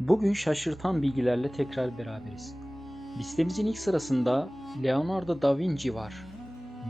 Bugün şaşırtan bilgilerle tekrar beraberiz. Listemizin ilk sırasında Leonardo da Vinci var.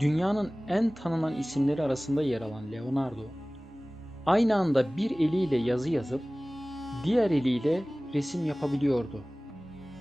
Dünyanın en tanınan isimleri arasında yer alan Leonardo, aynı anda bir eliyle yazı yazıp diğer eliyle resim yapabiliyordu.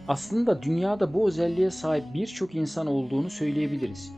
Aslında dünyada bu özelliğe sahip birçok insan olduğunu söyleyebiliriz.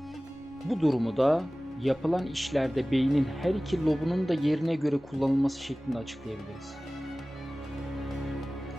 Bu durumu da yapılan işlerde beynin her iki lobunun da yerine göre kullanılması şeklinde açıklayabiliriz.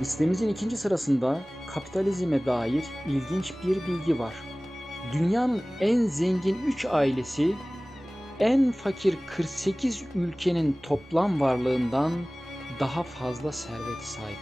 Listemizin ikinci sırasında kapitalizme dair ilginç bir bilgi var. Dünyanın en zengin 3 ailesi en fakir 48 ülkenin toplam varlığından daha fazla servete sahip.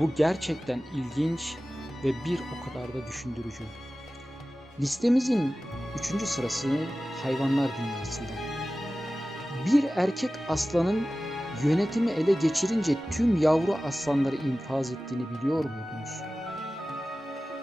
Bu gerçekten ilginç ve bir o kadar da düşündürücü. Listemizin üçüncü sırası hayvanlar dünyasında. Bir erkek aslanın yönetimi ele geçirince tüm yavru aslanları infaz ettiğini biliyor muydunuz?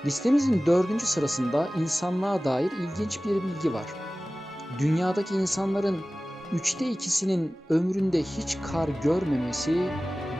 Listemizin dördüncü sırasında insanlığa dair ilginç bir bilgi var. Dünyadaki insanların üçte ikisinin ömründe hiç kar görmemesi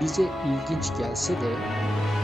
bize ilginç gelse de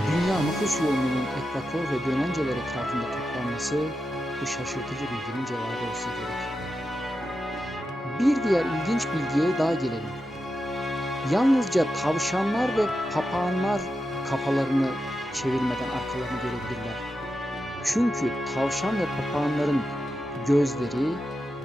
dünya nüfus yoğunluğunun ekvator ve dönenceler etrafında toplanması bu şaşırtıcı bilginin cevabı olsa gerek. Bir diğer ilginç bilgiye daha gelelim. Yalnızca tavşanlar ve papağanlar kafalarını çevirmeden arkalarını görebilirler. Çünkü tavşan ve papağanların gözleri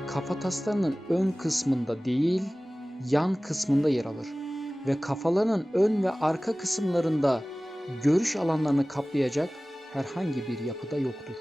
kafataslarının ön kısmında değil, yan kısmında yer alır ve kafalarının ön ve arka kısımlarında görüş alanlarını kaplayacak herhangi bir yapıda yoktur.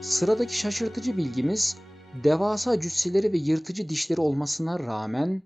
Sıradaki şaşırtıcı bilgimiz devasa cüsseleri ve yırtıcı dişleri olmasına rağmen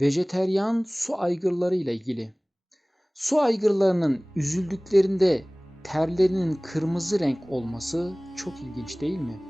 vejeteryan su aygırları ile ilgili. Su aygırlarının üzüldüklerinde terlerinin kırmızı renk olması çok ilginç değil mi?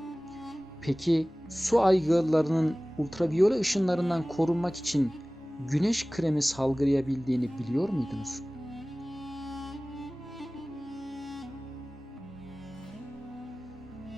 Peki su aygırlarının ultraviyole ışınlarından korunmak için güneş kremi salgılayabildiğini biliyor muydunuz?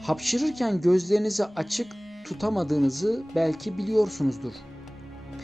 Hapşırırken gözlerinizi açık tutamadığınızı belki biliyorsunuzdur.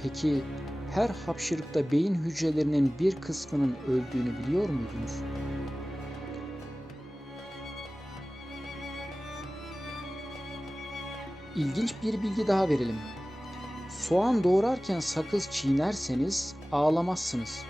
Peki her hapşırıkta beyin hücrelerinin bir kısmının öldüğünü biliyor muydunuz? İlginç bir bilgi daha verelim. Soğan doğrarken sakız çiğnerseniz ağlamazsınız.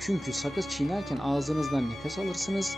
Çünkü sakız çiğnerken ağzınızdan nefes alırsınız.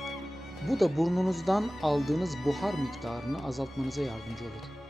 Bu da burnunuzdan aldığınız buhar miktarını azaltmanıza yardımcı olur.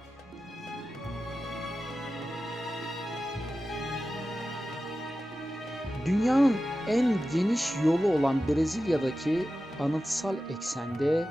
Dünyanın en geniş yolu olan Brezilya'daki anıtsal eksende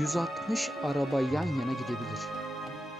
160 araba yan yana gidebilir.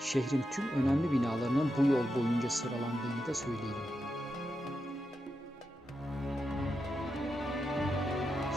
Şehrin tüm önemli binalarının bu yol boyunca sıralandığını da söyleyelim.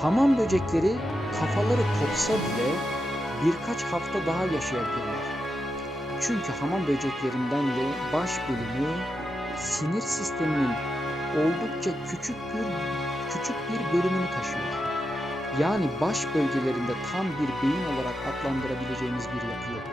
Hamam böcekleri kafaları kopsa bile birkaç hafta daha yaşayabilirler. Çünkü hamam böceklerinden de baş bölümü sinir sisteminin oldukça küçük bir küçük bir bölümünü taşıyor. Yani baş bölgelerinde tam bir beyin olarak adlandırabileceğimiz bir yapı yok.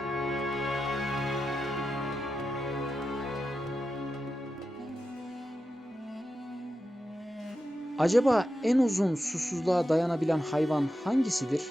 Acaba en uzun susuzluğa dayanabilen hayvan hangisidir?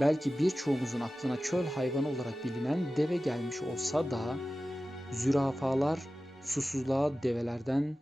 Belki birçoğumuzun aklına çöl hayvanı olarak bilinen deve gelmiş olsa da zürafalar susuzluğa develerden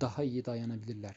daha iyi dayanabilirler.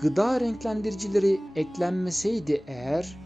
Gıda renklendiricileri eklenmeseydi eğer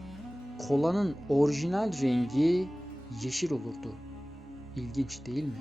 kolanın orijinal rengi yeşil olurdu. İlginç değil mi?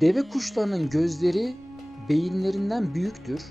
Deve kuşlarının gözleri beyinlerinden büyüktür.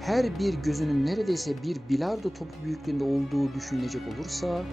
Her bir gözünün neredeyse bir bilardo topu büyüklüğünde olduğu düşünülecek olursa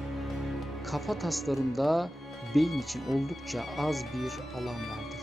kafa taslarında beyin için oldukça az bir alan vardır.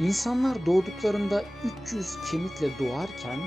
İnsanlar doğduklarında 300 kemikle doğarken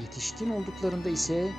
yetişkin olduklarında ise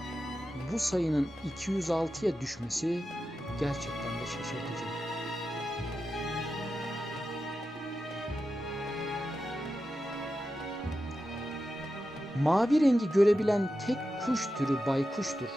bu sayının 206'ya düşmesi gerçekten de şaşırtıcı. Mavi rengi görebilen tek kuş türü baykuştur.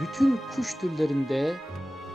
Bütün kuş türlerinde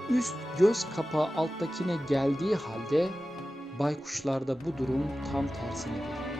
üst göz kapağı alttakine geldiği halde baykuşlarda bu durum tam tersinedir.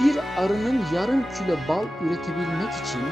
Bir arının yarım kilo bal üretebilmek için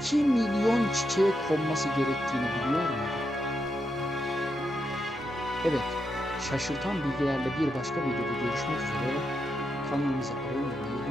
2 milyon çiçeğe konması gerektiğini biliyor muydun? Evet, şaşırtan bilgilerle bir başka videoda görüşmek üzere. Kanalımıza abone olmayı